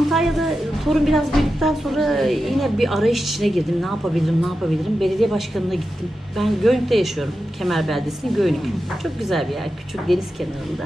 Antalya'da torun biraz büyüdükten sonra yine bir arayış içine girdim. Ne yapabilirim, ne yapabilirim? Belediye başkanına gittim. Ben Göynük'te yaşıyorum. Kemer Beldesi'nin Göynük. Çok güzel bir yer. Küçük deniz kenarında.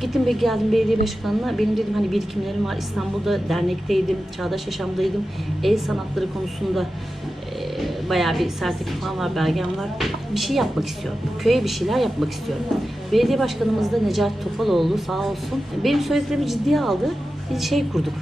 Gittim ve geldim belediye başkanına. Benim dedim hani birikimlerim var. İstanbul'da dernekteydim, çağdaş yaşamdaydım. El sanatları konusunda e, bayağı bir sertifikam var, belgem var. Bir şey yapmak istiyorum. Köye bir şeyler yapmak istiyorum. Belediye başkanımız da Necati Topaloğlu sağ olsun. Benim söylediklerimi ciddiye aldı. Bir şey kurduk.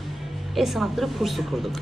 El sanatları kursu kurduk.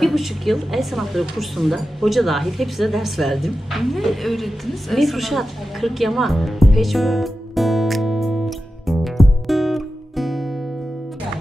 Bir buçuk yıl el sanatları kursunda hoca dahil hepsine ders verdim. Ne öğrettiniz? El Mefruşat, kırk yama, sanat-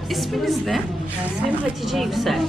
İsminiz ne? İsmim Hatice Yüksel.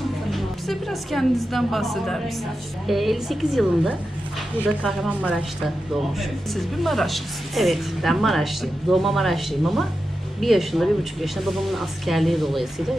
Bize biraz kendinizden bahseder misiniz? Ee, 58 yılında burada Kahramanmaraş'ta doğmuşum. Siz bir Maraşlısınız. Evet, ben Maraşlıyım. Doğma Maraşlıyım ama bir yaşında, bir buçuk yaşında babamın askerliği dolayısıyla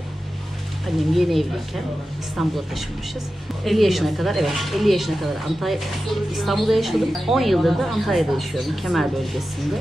annem yeni evliyken İstanbul'a taşınmışız. 50 yaşına kadar, evet 50 yaşına kadar Antalya, İstanbul'da yaşadım. 10 yıldır da Antalya'da yaşıyorum, Kemer bölgesinde.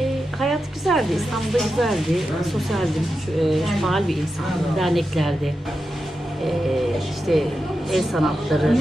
E, hayat güzeldi, İstanbul'da güzeldi. Sosyaldim, e, faal bir insandım. Derneklerde, e, işte el sanatları, Ne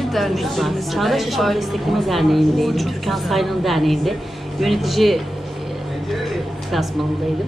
mesela? Çağdaş Yaşam Destekleme Derneği'ndeydim. Türkan Sayın'ın derneğinde yönetici e, klasmanındaydım.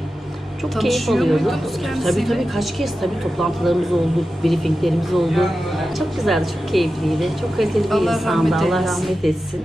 Çok keyif Tanışıyor alıyordu. muydunuz kendisiyle? Tabii tabii kaç kez tabii toplantılarımız oldu, briefinglerimiz oldu. Çok güzeldi, çok keyifliydi. Çok kaliteli bir Allah insandı. rahmet Allah eylesin. rahmet etsin.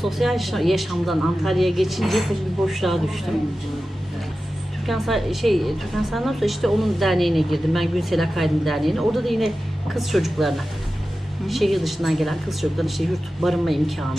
Sosyal yaşa- yaşamdan Antalya'ya geçince bir boşluğa düştüm. Türkan şey Türkan Say'dan sonra işte onun derneğine girdim. Ben Günsel Akaydın Derneği'ne. Orada da yine kız çocuklarına şehir dışından gelen kız çocuklarına işte yurt barınma imkanı,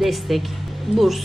destek, burs.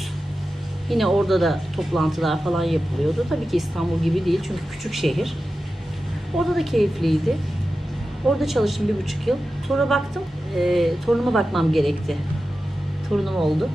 Yine orada da toplantılar falan yapılıyordu. Tabii ki İstanbul gibi değil çünkü küçük şehir. Orada da keyifliydi. Orada çalıştım bir buçuk yıl. Sonra baktım, e, torunuma bakmam gerekti. Torunum oldu.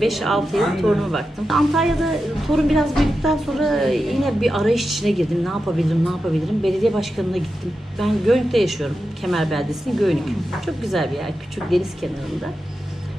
5-6 yıl torunuma baktım. Antalya'da torun biraz büyüdükten sonra yine bir arayış içine girdim. Ne yapabilirim, ne yapabilirim? Belediye başkanına gittim. Ben Göynük'te yaşıyorum. Kemer Beldesi'nin Göynük. Çok güzel bir yer. Küçük deniz kenarında.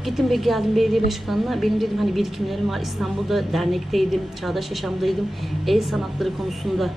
Gittim ve geldim belediye başkanına. Benim dedim hani birikimlerim var. İstanbul'da dernekteydim, çağdaş yaşamdaydım. El sanatları konusunda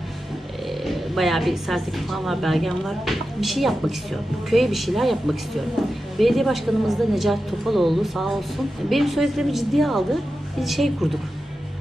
e, bayağı bir sertifikam var, belgem var. Bir şey yapmak istiyorum. Köye bir şeyler yapmak istiyorum. Belediye başkanımız da Necati Topaloğlu sağ olsun. Benim söylediklerimi ciddiye aldı. Bir şey kurduk.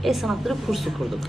El sanatları kursu kurduk.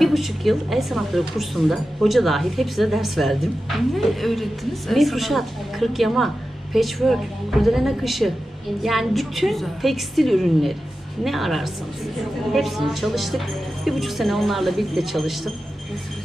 Bir buçuk yıl el sanatları kursunda hoca dahil hepsine ders verdim. Ne öğrettiniz? El Mefruşat, kırk yama, patchwork, kurdele nakışı. Yani bütün tekstil ürünleri ne ararsanız hepsini çalıştık. Bir buçuk sene onlarla birlikte çalıştım.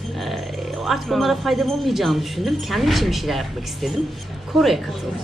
Ee, artık onlara faydam olmayacağını düşündüm. Kendim için bir şeyler yapmak istedim. Koro'ya katıldım.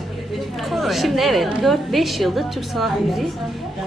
Koro'ya. Şimdi evet 4-5 yıldır Türk Sanat Müziği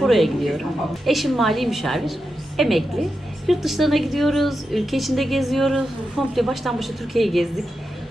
Koro'ya gidiyorum. Eşim mali müşavir, emekli. Yurt dışlarına gidiyoruz, ülke içinde geziyoruz. Komple baştan başa Türkiye'yi gezdik.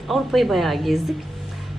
Avrupa'yı bayağı gezdik.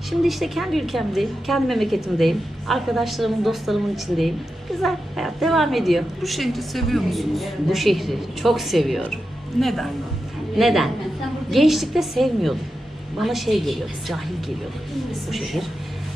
Şimdi işte kendi ülkemdeyim, kendi memleketimdeyim. Arkadaşlarımın, dostlarımın içindeyim. Güzel, hayat devam ediyor. Bu şehri seviyor musunuz? Bu şehri çok seviyorum. Neden? Neden? Gençlikte sevmiyordum. Bana şey geliyordu, cahil geliyordu bu şehir.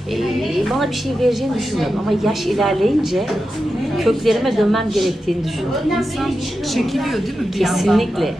Ee, bana bir şey vereceğini düşünmüyordum ama yaş ilerleyince köklerime dönmem gerektiğini düşündüm. İnsan çekiliyor değil mi bir yandan? Kesinlikle.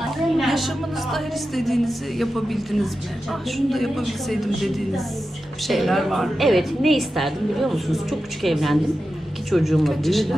Yaşamınızda her istediğinizi yapabildiniz mi? Ah şunu da yapabilseydim dediğiniz şeyler var mı? Evet, ne isterdim biliyor musunuz? Çok küçük evlendim. İki çocuğumla büyüdüm.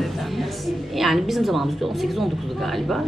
Yani bizim zamanımızda 18-19'du galiba.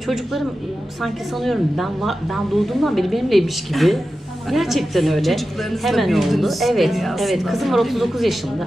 Çocuklarım sanki sanıyorum ben var, ben doğduğumdan beri benimleymiş gibi. Gerçekten öyle. Çocuklarınızla Hemen oldu. Evet, evet. Kızım var 39 yaşında.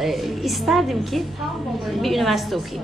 Ee, isterdim ki bir üniversite okuyayım.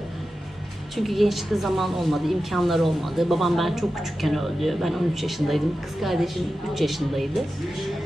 Çünkü gençlikte zaman olmadı, imkanlar olmadı. Babam ben çok küçükken öldü. Ben 13 yaşındaydım. Kız kardeşim 3 yaşındaydı.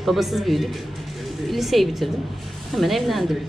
Babasız büyüdük. Liseyi bitirdim. Hemen evlendim.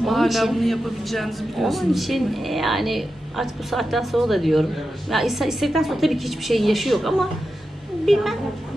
Ama Onun için- hala bunu yapabileceğinizi onun biliyorsunuz. için e, yani artık bu saatten sonra da diyorum. Ya istedikten sonra tabii ki hiçbir şeyin yaşı yok ama bilmem.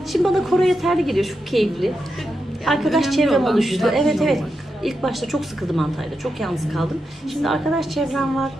Şimdi bana koro yeterli geliyor. Çok keyifli. Arkadaş çevrem oluştu. Evet evet. İlk başta çok sıkıldım Antalya'da. Çok yalnız kaldım. Şimdi arkadaş çevrem var.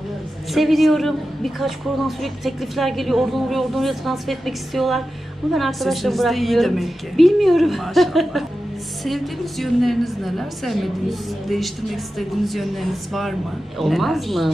Seviliyorum. Birkaç korodan sürekli teklifler geliyor. Oradan oraya oradan oraya transfer etmek istiyorlar. Ama ben arkadaşlarımı Sesiniz de iyi bırakmıyorum. demek ki. Bilmiyorum. Maşallah. Sevdiğiniz yönleriniz neler? Sevmediğiniz, değiştirmek istediğiniz yönleriniz var mı? Olmaz Neler? mı?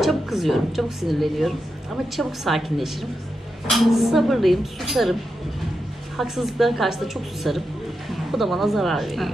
Ee, Çabuk kızıyorum, çabuk sinirleniyorum ama çabuk sakinleşirim. Sabırlıyım, susarım. haksızlıkların karşısında çok susarım. Bu da bana zarar veriyor. Ha,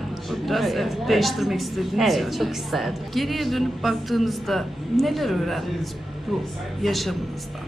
biraz evet, değiştirmek istediğiniz Evet, yönde. çok isterdim. Geriye dönüp baktığınızda neler öğrendiniz bu yaşamınızdan?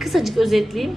Kısacık özetleyeyim.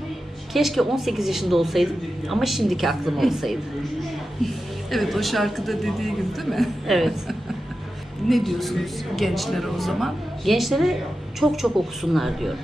Keşke 18 yaşında olsaydım ama şimdiki aklım olsaydı. Evet o şarkıda dediği gibi değil mi? Evet. Ne diyorsunuz gençlere o zaman? Gençlere çok çok okusunlar diyorum.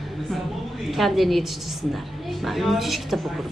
Kendilerini yetiştirsinler. Ben müthiş kitap okurum.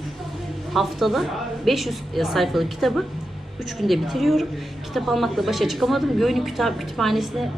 Haftada 500 sayfalık kitabı 3 günde bitiriyorum. Kitap almakla başa çıkamadım. Kitap Kütüphanesi'ne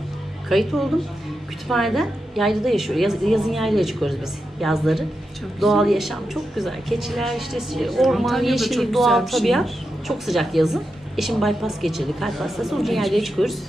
kayıt oldum. Kütüphaneden yaylada yaşıyor. Yaz, yazın yaylaya çıkıyoruz biz yazları. Çok güzel. Doğal yaşam çok güzel. Keçiler işte orman, Antalya'da yeşillik, doğal güzel tabiat. Çok sıcak yazın. Eşim bypass geçirdi, kalp hastası. Onun için yaylaya çıkıyoruz.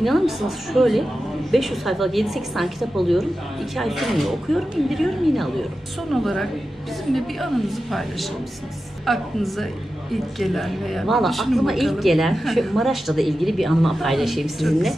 İnanır mısınız şöyle 500 sayfalık 7-8 tane kitap alıyorum. 2 ay sürmüyor. Okuyorum, indiriyorum, yine alıyorum. Son olarak bizimle bir anınızı paylaşır mısınız? Aklınıza ilk gelen veya Valla aklıma bakalım. ilk gelen şu Maraş'la da ilgili bir anımı paylaşayım sizinle.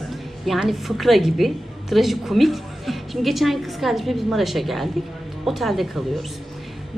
Yani fıkra gibi, trajikomik. Şimdi geçen kız kardeşimle biz Maraş'a geldik. Otelde kalıyoruz.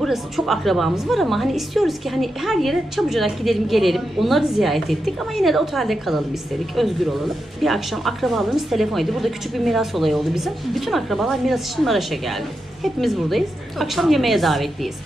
Burası çok akrabamız var ama hani istiyoruz ki hani her yere çabucarak gidelim gelelim. Onları ziyaret ettik ama yine de otelde kalalım istedik. Özgür olalım. Bir akşam akrabalarımız telefon etti. Burada küçük bir miras olayı oldu bizim. Bütün akrabalar miras için Maraş'a geldi. Hepimiz buradayız. Akşam yemeğe davetliyiz.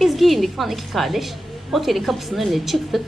Biz giyindik falan iki kardeş. Otelin kapısının önüne çıktık.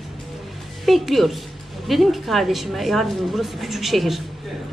Bekliyoruz. Dedim ki kardeşime, ya dedim burası küçük şehir.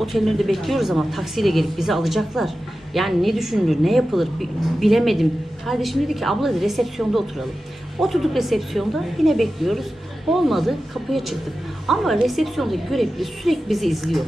Otelin önünde bekliyoruz ama taksiyle gelip bizi alacaklar. Yani ne düşünülür, ne yapılır bi- bilemedim. Kardeşim dedi ki abla dedi, resepsiyonda oturalım. Oturduk resepsiyonda yine bekliyoruz. Olmadı kapıya çıktık. Ama resepsiyondaki görevli sürekli bizi izliyor.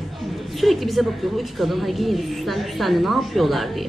Sürekli bize bakıyor. Bu iki kadın hani giyindi, süslendi, süslendi ne yapıyorlar diye.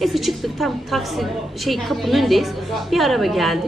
Neyse çıktık tam taksi şey kapının önündeyiz. Bir araba geldi.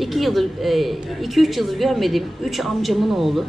İki yıldır, e, iki üç yıldır görmediğim üç amcamın oğlu.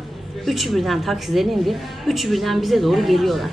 Üçü birden taksiden indi. Üçü birden bize doğru geliyorlar.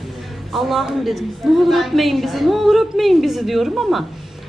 Allah'ım dedim ne olur öpmeyin bizi, ne olur öpmeyin bizi diyorum ama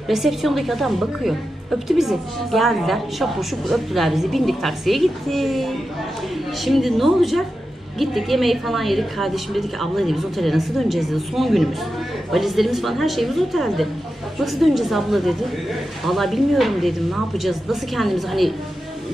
resepsiyondaki adam bakıyor. Öptü bizi. Geldiler, şapur şupur öptüler bizi. Bindik taksiye gittik. Şimdi ne olacak? Gittik yemeği falan yedik. Kardeşim dedi ki abla dedi biz otele nasıl döneceğiz dedi. Son günümüz. Valizlerimiz falan her şeyimiz otelde. Nasıl döneceğiz abla dedi. Vallahi bilmiyorum dedim. Ne yapacağız? Nasıl kendimizi hani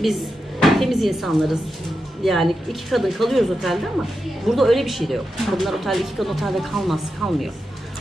biz temiz insanlarız. Yani iki kadın kalıyoruz otelde ama burada öyle bir şey de yok. Kadınlar otelde iki kadın otelde kalmaz, kalmıyor.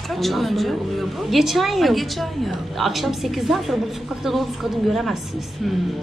Kaç yıl Ondan önce sonra- oluyor bu? Geçen Ha, yıl geçen yıl. akşam 8'den sonra burada sokakta doğrusu kadın göremezsiniz.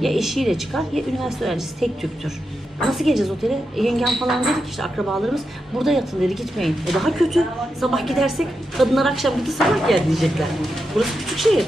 Ya eşiyle çıkar ya üniversite öğrencisi tek tüktür. Nasıl geleceğiz otele? E, Yengem falan dedik işte akrabalarımız burada yatın dedi gitmeyin. E daha kötü. Sabah gidersek kadınlar akşam gitti sabah gel diyecekler. Burası küçük şehir.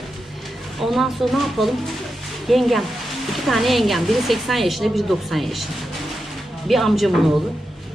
Ondan sonra ne yapalım? Yengem. İki tane yengem. Biri 80 yaşında biri 90 yaşında. Bir amcamın oğlu.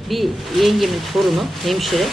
Bir yengemin torunu hemşire.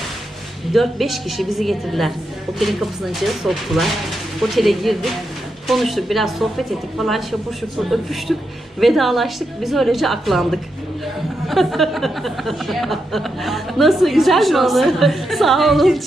4-5 kişi bizi getirdiler. Otelin kapısından içeri soktular. Otele girdik. Konuştuk, biraz sohbet ettik falan şapur şupur öpüştük, vedalaştık. Biz öylece aklandık. Nasıl güzel mi onu? Sağ olun.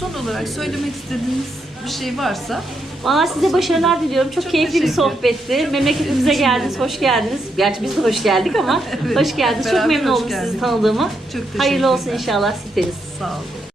Son olarak söylemek istediğiniz bir şey varsa Valla size başarılar diliyorum. Çok, Çok keyifli bir sohbetti. Memleketimize Bizim geldiniz, hoş geldiniz. Gerçi biz de hoş geldik ama Evet, hoş geldiniz. Çok memnun oldum sizi geldiniz. tanıdığıma. Çok Hayırlı olsun inşallah siteniz. sağ olun.